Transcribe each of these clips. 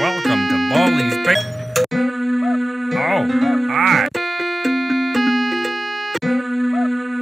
Welcome to Baldi's Bake. Oh, hi.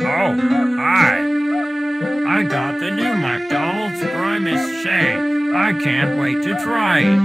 Oh, hi. I got the new McDonald's Grimace Shake. I can't wait to try it.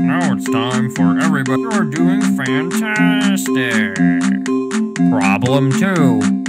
Now it's time for everybody. You're doing fantastic. Problem two.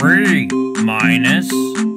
Three minus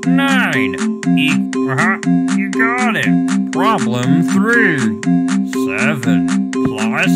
nine. E- uh-huh, you got it. Problem three. Seven plus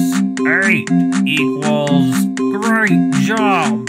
eight equals. Great job.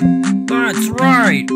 That's right.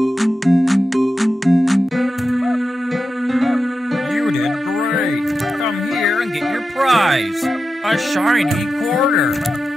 You did great. Come here and get your prize. A shiny quarter.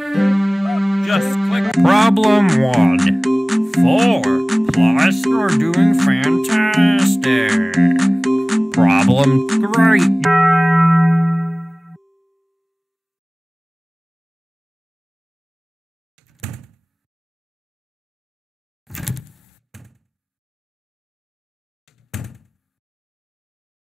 Just click problem one. Four plus you're doing fantastic. Problem great.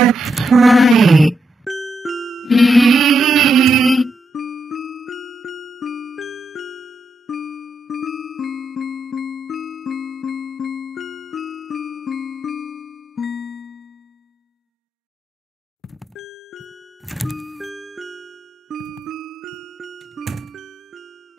Let's play.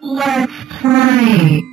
Let's play.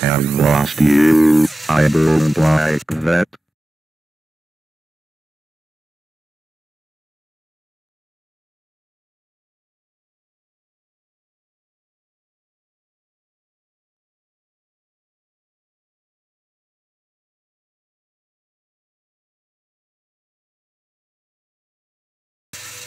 Have lost you. I don't like that.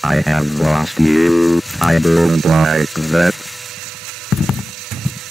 I have lost you. I don't like that.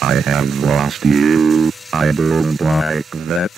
I have lost you. I don't like that.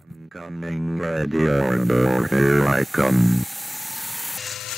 I'm coming ready or door, here I come.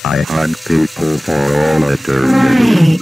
I hunt people for all eternity.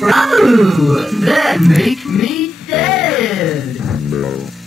Right. Oh, that makes me sad. No.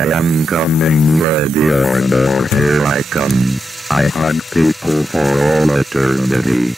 I am coming ready or door, here I come. I hunt people for all eternity.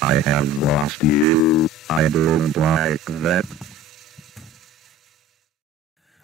I have lost you. I don't like that.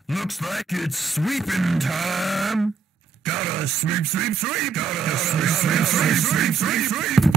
Looks like it's sweeping time. Gotta sweep, sweep, sweep. Gotta sweep, sweep, sweep, sweep, sweep, sweep.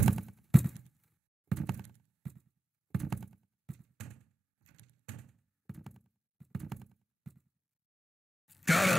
Gotta